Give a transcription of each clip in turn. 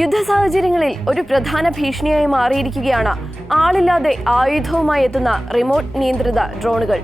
യുദ്ധ സാഹചര്യങ്ങളിൽ ഒരു പ്രധാന ഭീഷണിയായി മാറിയിരിക്കുകയാണ്. ആളില്ലാതെ ആയുധവുമായി എത്തുന്ന റിമോട്ട് നിയന്ത്രിത ഡ്രോണുകൾ.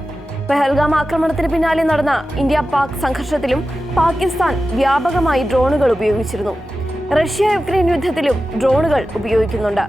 പെഹൽഗാം ആക്രമണത്തിന് പിന്നാലെ നടന്ന ഇന്ത്യ പാക് സംഘർഷത്തിലും പാകിസ്ഥാൻ വ്യാപകമായി ഡ്രോണുകൾ ഉപയോഗിച്ചിരുന്നു. റഷ്യ യുക്രൈൻ യുദ്ധത്തിലും ഡ്രോണുകൾ ഉപയോഗിക്കുന്നുണ്ട്.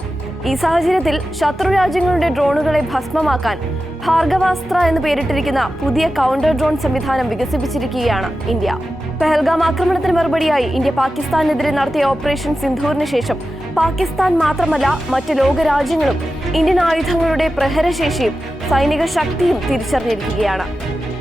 ഈ സാഹചര്യത്തിൽ ശത്രു രാജ്യങ്ങളുടെ ഡ്രോണുകളെ ഭസ്മമാക്കാൻ ഭാർഗവാസ്ത്ര എന്ന് പേരിട്ടിരിക്കുന്ന പുതിയ കൗണ്ടർ ഡ്രോൺ സംവിധാനം വികസിപ്പിച്ചിരിക്കുകയാണ് ഇന്ത്യ. പെഹൽഗാം ആക്രമണത്തിന് മറുപടിയായി ഇന്ത്യ പാകിസ്ഥാനെതിരെ നടത്തിയ ഓപ്പറേഷൻ സിന്ധൂറിന് ശേഷം പാകിസ്ഥാൻ മാത്രമല്ല മറ്റ് ലോകരാജ്യങ്ങളും ഇന്ത്യൻ ആയുധങ്ങളുടെ പ്രഹരശേഷിയും സൈനിക ശക്തിയും തിരിച്ചറിഞ്ഞിരിക്കുകയാണ്.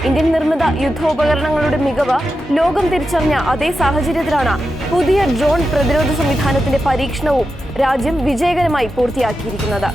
ഇന്ത്യൻ നിർമ്മിത യുദ്ധോപകരണങ്ങളുടെ മികവ് ലോകം തിരിച്ചറിഞ്ഞ അതേ സാഹചര്യത്തിലാണ് പുതിയ ഡ്രോൺ പ്രതിരോധ സംവിധാനത്തിന്റെ പരീക്ഷണവും രാജ്യം വിജയകരമായി പൂർത്തിയാക്കിയിരിക്കുന്നത്.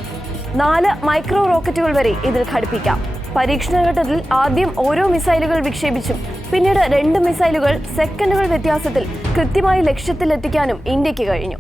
നാല് മൈക്രോ റോക്കറ്റുകൾ വരെ ഇതിൽ ഘടിപ്പിക്കാം. പരീക്ഷണഘട്ടത്തിൽ ആദ്യം ഓരോ മിസൈലുകൾ വിക്ഷേപിച്ചും പിന്നീട് രണ്ട് മിസൈലുകൾ സെക്കൻഡുകൾ വ്യത്യാസത്തിൽ കൃത്യമായി ലക്ഷ്യത്തിലെത്തിക്കാനും ഇന്ത്യയ്ക്ക് കഴിഞ്ഞു.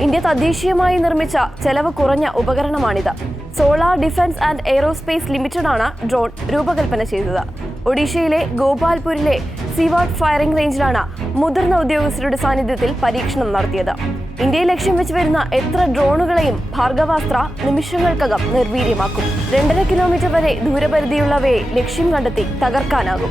ഇന്ത്യ തദ്ദേശീയമായി നിർമ്മിച്ച ചെലവ് കുറഞ്ഞ ഉപകരണമാണിത്. Solar defence and aerospace limited ആണ് ഡ്രോൺ രൂപകൽപ്പന ചെയ്തത്. ഒഡീഷയിലെ ഗോപാൽപൂരിലെ സിവാഡ് ഫയറിംഗ് റേഞ്ചിലാണ് മുതിർന്ന ഉദ്യോഗസ്ഥരുടെ സാന്നിധ്യത്തിൽ പരീക്ഷണം നടത്തിയത്. ഇന്ത്യയെ ലക്ഷ്യം വെച്ച് വരുന്ന എത്ര ഡ്രോണുകളെയും ഭാർഗവാസ്ത്ര നിമിഷങ്ങൾക്കകം നിർവീര്യമാക്കും. രണ്ടര കിലോമീറ്റർ വരെ ദൂരപരിധിയുള്ളവയെ ലക്ഷ്യം കണ്ടെത്തി തകർക്കാനാകും.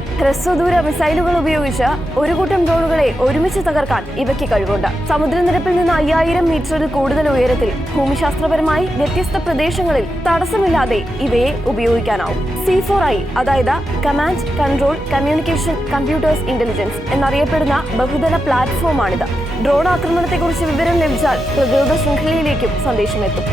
ഹ്രസ്വദൂര മിസൈലുകൾ ഉപയോഗിച്ച് ഒരു കൂട്ടം ഡ്രോണുകളെ ഒരുമിച്ച് തകർക്കാൻ ഇവയ്ക്ക് കഴിവുണ്ട്. സമുദ്രനിരപ്പിൽ നിന്ന് അയ്യായിരം മീറ്ററിൽ കൂടുതൽ ഉയരത്തിൽ ഭൂമിശാസ്ത്രപരമായി വ്യത്യസ്ത പ്രദേശങ്ങളിൽ തടസ്സമില്ലാതെ ഇവയെ ഉപയോഗിക്കാനാവും. സി ഫോർ ഐ അതായത് command control communication computers intelligence എന്നറിയപ്പെടുന്ന ബഹുതല പ്ലാറ്റ്ഫോമാണിത്. ഡ്രോൺ ആക്രമണത്തെക്കുറിച്ച് വിവരം ലഭിച്ചാൽ പ്രതിരോധ ശൃംഖലയിലേക്കും സന്ദേശമെത്തും.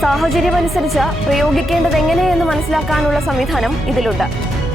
സാഹചര്യമനുസരിച്ച് പ്രയോഗിക്കേണ്ടത് എങ്ങനെയെന്ന് മനസ്സിലാക്കാനുള്ള സംവിധാനം ഇതിലുണ്ട്.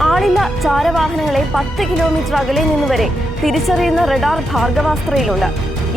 ആളില്ല ചാരവാഹനങ്ങളെ പത്ത് കിലോമീറ്റർ അകലെ നിന്ന് വരെ തിരിച്ചറിയുന്ന റഡാർ ഭാർഗവാസ്ത്രയിലുണ്ട്.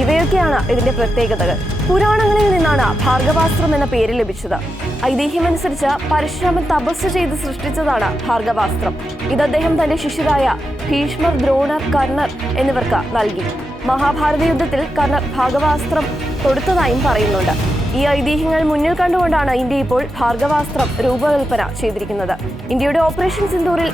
ഇവയൊക്കെയാണ് ഇതിന്റെ പ്രത്യേകതകൾ. പുരാണങ്ങളിൽ നിന്നാണ് ഭാർഗവാസ്ത്രം എന്ന പേര് ലഭിച്ചത്. ഐതിഹ്യമനുസരിച്ച് പരശുരാമൻ തപസ് ചെയ്ത് സൃഷ്ടിച്ചതാണ് ഭാർഗവാസ്ത്രം. ഇത് അദ്ദേഹം തന്റെ ശിഷ്യരായ ഭീഷ്മർ ദ്രോണർ കർണർ എന്നിവർക്ക് നൽകി. മഹാഭാരത യുദ്ധത്തിൽ കർണ ഭാഗവാസ്ത്രം തൊടുത്തതായും പറയുന്നുണ്ട്. ഈ ഐതിഹ്യങ്ങൾ മുന്നിൽ കണ്ടുകൊണ്ടാണ് ഇന്ത്യ ഇപ്പോൾ ഭാർഗവാസ്ത്രം രൂപകൽപ്പന ചെയ്തിരിക്കുന്നത്. ഇന്ത്യയുടെ ഓപ്പറേഷൻ സിന്ദൂറിൽ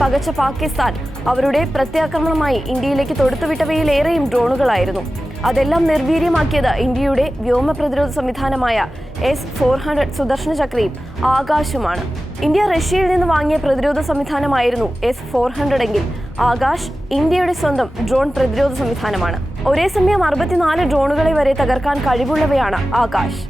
പകച്ച പാകിസ്ഥാൻ അവരുടെ പ്രത്യാക്രമണമായി ഇന്ത്യയിലേക്ക് തൊടുത്തുവിട്ടവയിലേറെയും ഡ്രോണുകളായിരുന്നു. അതെല്ലാം നിർവീര്യമാക്കിയത് ഇന്ത്യയുടെ വ്യോമ പ്രതിരോധ സംവിധാനമായ എസ് ഫോർ ഹൺഡ്രഡ് സുദർശന ചക്രയും ആകാശുമാണ്. ഇന്ത്യ റഷ്യയിൽ നിന്ന് വാങ്ങിയ പ്രതിരോധ സംവിധാനമായിരുന്നു എസ് ഫോർ ഹൺഡ്രഡ് എങ്കിൽ ആകാശ് ഇന്ത്യയുടെ സ്വന്തം ഡ്രോൺ പ്രതിരോധ സംവിധാനമാണ്. ഒരേ സമയം അറുപത്തിനാല് ഡ്രോണുകളെ വരെ തകർക്കാൻ കഴിവുള്ളവയാണ് ആകാശ്.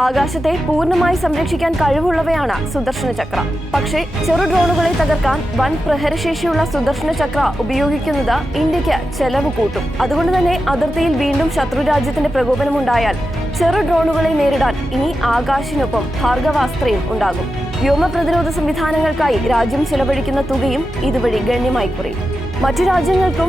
ആകാശത്തെ പൂർണമായി സംരക്ഷിക്കാൻ കഴിവുള്ളവയാണ് സുദർശന ചക്ര. പക്ഷേ ചെറു ഡ്രോണുകളെ തകർക്കാൻ വൻ പ്രഹരശേഷിയുള്ള സുദർശന ചക്ര ഉപയോഗിക്കുന്നത് ഇന്ത്യയ്ക്ക് ചെലവ് കൂട്ടും. അതുകൊണ്ട് തന്നെ അതിർത്തിയിൽ വീണ്ടും ശത്രു രാജ്യത്തിന്റെ പ്രകോപനമുണ്ടായാൽ ചെറു ഡ്രോണുകളെ നേരിടാൻ ഇനി ആകാശിനൊപ്പം ഭാർഗവാസ്ത്രയും ഉണ്ടാകും. വ്യോമ പ്രതിരോധ സംവിധാനങ്ങൾക്കായി രാജ്യം ചെലവഴിക്കുന്ന തുകയും ഇതുവഴി ഗണ്യമായി കുറയും. മറ്റു രാജ്യങ്ങൾക്കും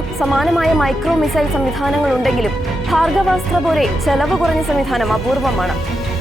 സമാനമായ മൈക്രോ മിസൈൽ സംവിധാനങ്ങൾ ഉണ്ടെങ്കിലും ഭാർഗവാസ്ത്ര പോലെ ചെലവ് കുറഞ്ഞ സംവിധാനം അപൂർവമാണ്.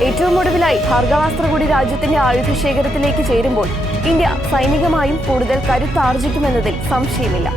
ഏറ്റവും ഒടുവിലായി ഭാർഗവാസ്ത്ര കൂടി രാജ്യത്തിന്റെ ആയുധ ശേഖരത്തിലേക്ക് ചേരുമ്പോൾ ഇന്ത്യ സൈനികമായും കൂടുതൽ കരുത്താർജിക്കുമെന്നതിൽ സംശയമില്ല.